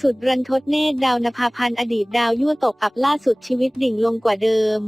สุดรันทดเนตรดาวนภาพันธ์อดีตดาวยั่วตกอับล่าสุดชีวิตดิ่งลงกว่าเดิม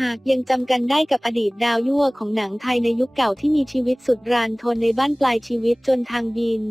หากยังจำกันได้กับอดีตดาวยั่วของหนังไทยในยุคเก่าที่มีชีวิตสุดรานทนในบ้านปลายชีวิตจนทางบิน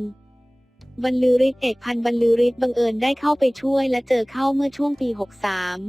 บรรลือฤทธิ์เอกพันบรรลือฤทธิ์บังเอิญได้เข้าไปช่วยและเจอเข้าเมื่อช่วงปี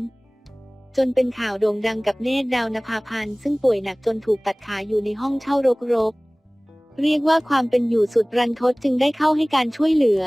63 จนเป็นข่าวโด่งดังกับเนตรดาวนภาพันธ์ซึ่งป่วยหนักจนถูกตัดขาอยู่ในห้องเช่ารกๆเรียกว่าความเป็นอยู่สุดรันทดจึงได้เข้าให้การช่วยเหลือ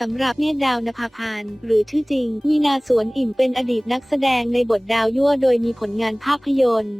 สำหรับเนตรดาวนภาพันหรือชื่อจริง วินาสวนอิ่มเป็นอดีตนักแสดงในบทดาวยั่วโดยมีผลงานภาพยนตร์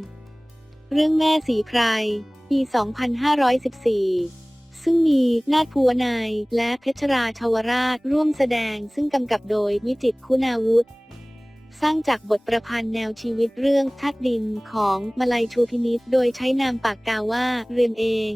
เรื่องแม่สีไพรปี 2514 ซึ่งมีนาถภูวนาย และเพชรราชวราชร่วมแสดงซึ่งกำกับโดยวิจิตคุณาวุธ สร้างจากบทประพันธ์แนวชีวิตเรื่องทัดดินของมาลัยชูพินิษโดยใช้นามปากกาว่าเรียมเอง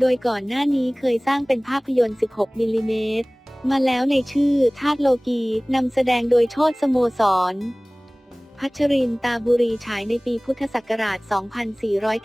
โดยก่อนหน้านี้เคยสร้างเป็นภาพยนตร์ 16 มิลลิเมตร มาแล้วในชื่อธาตุโลกีนำแสดงโดยโชตสโมสร พัชรินตาบุรีฉายในปีพุทธศักราช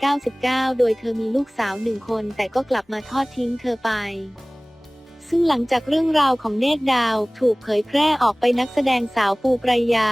2499 โดยเธอมีลูกสาวหนึ่งคนแต่ก็กลับมาทอดทิ้งเธอไป ซึ่งหลังจากเรื่องราวของเนตรดาวถูกเผยแพร่ออกไปนักแสดงสาวปูปรายา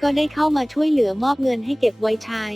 ก็ได้เข้ามาช่วยเหลือมอบเงินให้เก็บไว้ใช้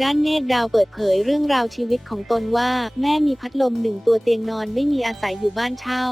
ด้านเนตรดาวเปิดเผยเรื่องราวชีวิตของตนว่า แม่มีพัดลมหนึ่งตัวเตียงนอนไม่มีอาศัยอยู่บ้านเช่า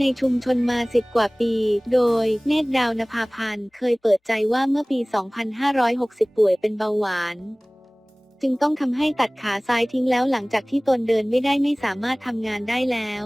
ในชุมชนมาสิบกว่าปี โดยเนตรดาวนภาพันธ์เคยเปิดใจว่าเมื่อปี 2560 ป่วยเป็นเบาหวาน จึงต้องทำให้ตัดขาซ้ายทิ้งแล้วหลังจากที่ตนเดินไม่ได้ไม่สามารถทำงานได้แล้ว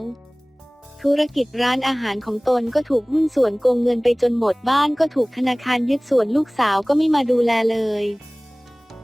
ธุรกิจร้านอาหารของตนก็ถูกหุ้นส่วนโกงเงินไปจนหมดบ้านก็ถูกธนาคารยึดส่วนลูกสาวก็ไม่มาดูแลเลย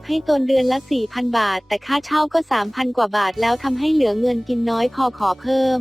ให้ตนเดือนละ 4,000 บาท แต่ค่าเช่าก็ 3,000 กว่าบาทแล้วทำให้เหลือเงินกินน้อยพอขอเพิ่ม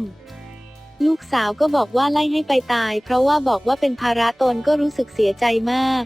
ลูกสาวก็บอกว่าไล่ให้ไปตาย เพราะว่าบอกว่าเป็นภาระตนก็รู้สึกเสียใจมาก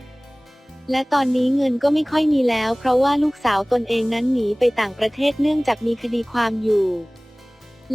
และตอนนี้เงินก็ไม่ค่อยมีแล้ว เพราะว่าลูกสาวตนเองนั้นหนีไปต่างประเทศเนื่องจากมีคดีความอยู่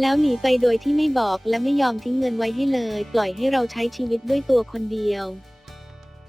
แล้วหนีไปโดยที่ไม่บอกและไม่ยอมทิ้งเงินไว้ให้เลย ปล่อยให้เราใช้ชีวิตด้วยตัวคนเดียว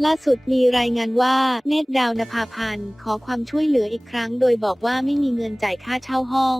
ล่าสุดมีรายงานว่าเนตรดาวนภาพันธ์ขอความช่วยเหลืออีกครั้ง โดยบอกว่าไม่มีเงินจ่ายค่าเช่าห้อง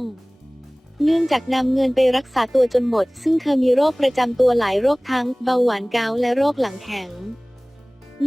เนื่องจากนำเงินไปรักษาตัวจนหมด ซึ่งเธอมีโรคประจำตัวหลายโรคทั้งเบาหวานเกาและโรคหลังแข็ง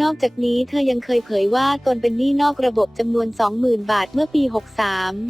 นอกจากนี้เธอยังเคยเผยว่าตนเป็นหนี้นอกระบบจำนวน 20,000 บาทเมื่อปี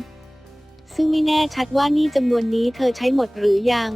63 ซึ่งไม่แน่ชัดว่าหนี้จำนวนนี้เธอใช้หมดหรือยัง